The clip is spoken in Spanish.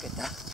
¿Qué tal?